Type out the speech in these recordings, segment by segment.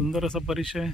सुंदर असा परिचय.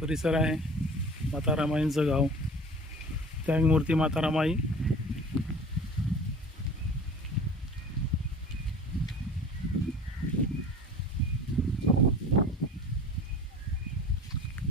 परिसर आहे माता रामाईंचं गाव. त्यागमूर्ती माता रामाई.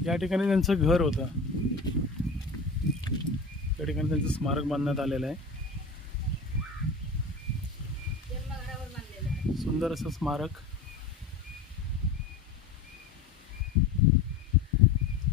या ठिकाणी त्यांचं घर होतं. त्या ठिकाणी त्यांचं स्मारक बांधण्यात आलेलं आहे. सुंदर असं स्मारक.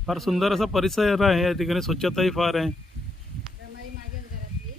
फार सुंदर असा परिसर आहे या ठिकाणी स्वच्छताही फार आहे. रमाई माझ्याच घरातली.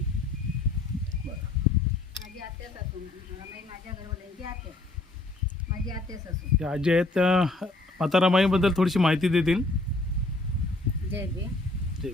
माझी आत्या सासू रमाई माझ्या घरवाल्यांची आत्या. माझी आत्या सासू. या आजी आहेत त्या माता रामाईबद्दल थोडीशी माहिती देतील. जय.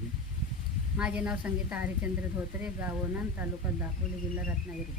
माझे नाव संगीता हरिचंद्र धोत्रे गाव ओनन तालुका दापोली जिल्हा रत्नागिरी.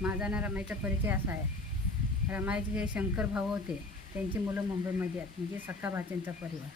माझा ना रमाईचा परिचय असा आहे. रमाईचे जे शंकर भाऊ होते. त्यांची मुलं मुंबईमध्ये आहेत. म्हणजे सख्खा भाच्यांचा परिवार.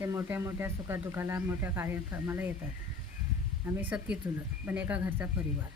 ते मोठ्या मोठ्या सुखादुखाला मोठ्या कार्यक्रमाला येतात. आम्ही सख्खी चुलत पण एका घरचा परिवार.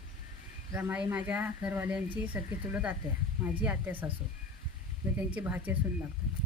रमाई माझ्या घरवाल्यांची सख्खी चुलत आत्या माझी आत्या सासू. मी त्यांची भाचे सून लागतात.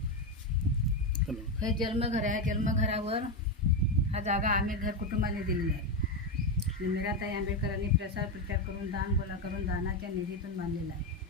हे जन्मघर आहे जन्मघरावर हा जागा आम्ही घर कुटुंबाने दिलेली आहे. मीराताई आंबेडकरांनी प्रसार प्रचार करून दान गोळा करून दानाच्या निधीतून बांधलेला आहे.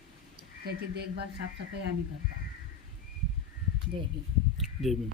त्याची देखभाल साफसफाई आम्ही करतो. देवी जय भीम.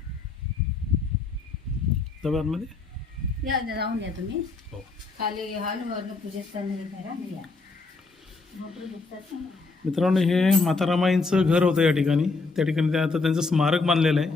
जाऊन या तुम्ही. हो. खाली हॉल वरनं पूजेत करणारे करा आणि या. भरपूर दिसतात ना. मित्रांनो हे माता रामाईंचं घर होतं या ठिकाणी. त्या ठिकाणी आता त्यांचं स्मारक बांधलेलं आहे.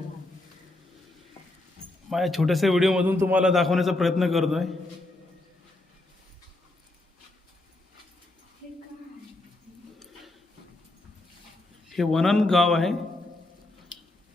माझ्या छोट्याशा व्हिडिओमधून तुम्हाला दाखवण्याचा प्रयत्न करतो आहे हे वनन गाव आहे.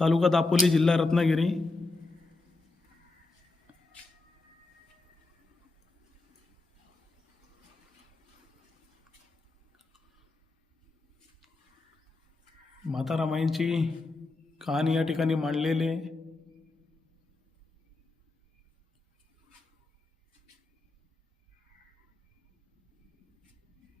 तालुका दापोली जिल्हा रत्नागिरी. माता रामाईंची कहाणी या ठिकाणी मांडलेली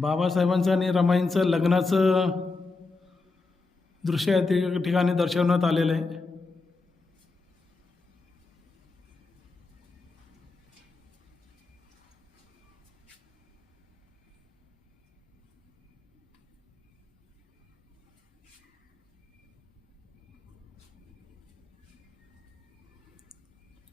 बाबासाहेबांचं आणि रमाईंचं लग्नाचं दृश्य या ते ठिकाणी दर्शवण्यात आलेलं आहे.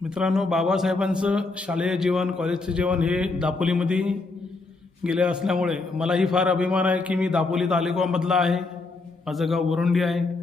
मित्रांनो बाबासाहेबांचं शालेय जीवन कॉलेजचं जीवन हे दापोलीमध्ये गेले असल्यामुळे मलाही फार अभिमान आहे की मी दापोली तालुक्यामधला आहे. माझं गाव वरुंडी आहे.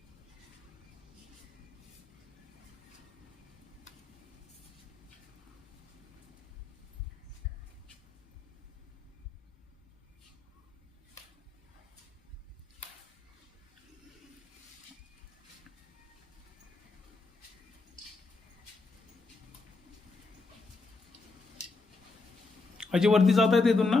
अजी वरती जात आहे इथून ना?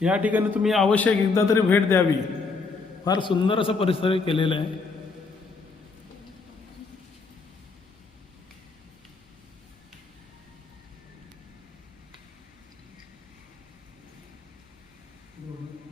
या ठिकाणी तुम्ही आवश्यक एकदा तरी भेट द्यावी. फार सुंदर असं परिसर केलेलं आहे. Mm-hmm.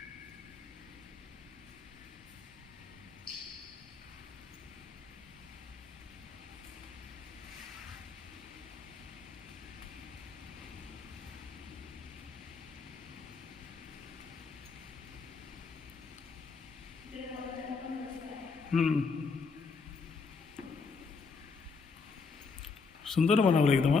सुंदर बनवलं एकदम हा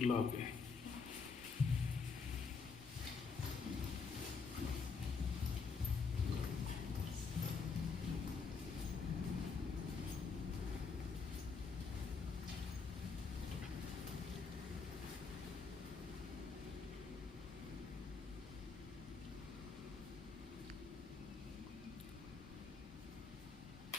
लॉक आहे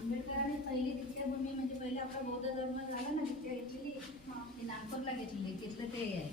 आंबेडकरांनी पहिली दीक्षाभूमी म्हणजे पहिले आपला बौद्ध धर्म झाला ना दीक्षा घेतलेली ती नागपूरला घेतलेली तिथलं ते आहे.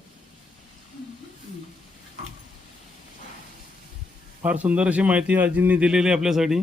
फार सुंदर अशी माहिती आजींनी दिलेली आहे आपल्यासाठी.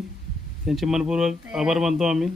त्यांचे मनपूर्वक आभार मानतो आम्ही.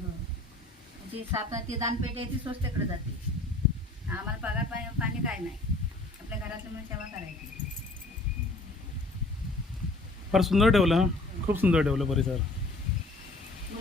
जी सात ती दानपेटी आहे ती स्वस्ताकडे जाते आम्हाला पगार पाणी काय नाही. आपल्या घरातल्या म्हणून सेवा करायची. फार सुंदर ठेवलं हा. खूप सुंदर ठेवलं परिसर.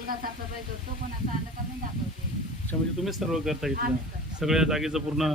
मुलगा साफसफाई करतो पण आता आलं का मी दाखवते अच्छा म्हणजे तुम्हीच सर्व करता आम्हीच करतो. सगळ्या जागेचं पूर्ण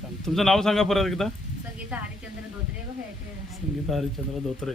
चालेल. तुमचं नाव सांगा परत एकदा संगीता हरिचंद्र धोत्रे बघा इथे. संगीता हरिश्चंद्र धोत्रे